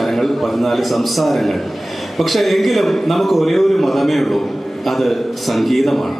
സംസ്കാരങ്ങൾ പതിനാല് സംസാരങ്ങൾ. പക്ഷെ എങ്കിലും നമുക്ക് ഒരേ ഒരു മതമേ ഉള്ളൂ. അത് സംഗീതമാണ്.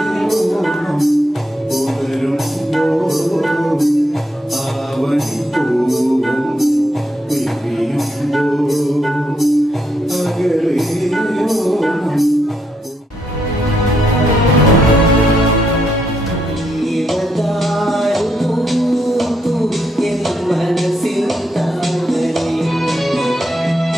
Oh,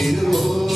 Pero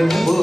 I'm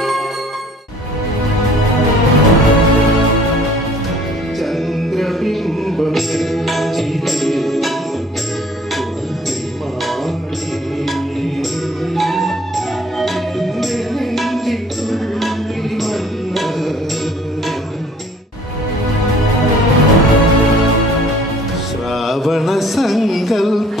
ശ്രാവണ സങ്കൽപ്പ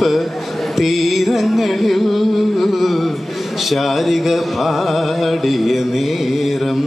തീരങ്ങളിൽ ശാരിക പാടിയ നേരം.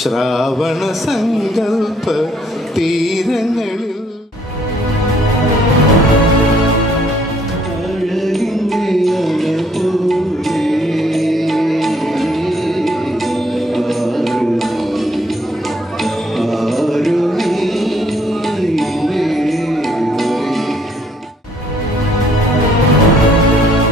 ശ്രാവണ സങ്കൽപ്പ തീരങ്ങളിൽ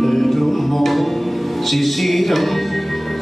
பெருமோ சிசிரம்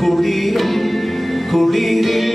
குளிரும் குளிரில்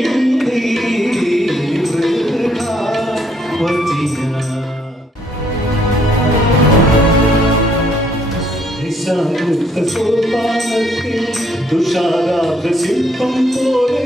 சோபானத்தில் துஷாராக சிற்பம் போலே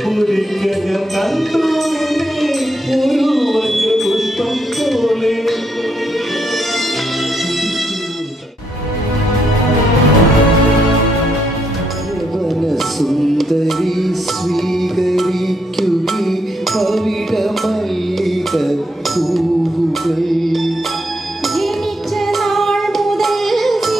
புரிகத கந்தோ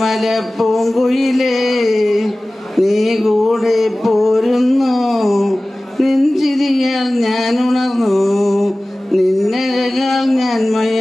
മലപ്പൂങ്കുയിലേ നീ കൂടെ പോരുന്നു. നെഞ്ചിരിയാൽ ഞാൻ ഉണർന്നു. നിന്നഴകാൽ ഞാൻ മയ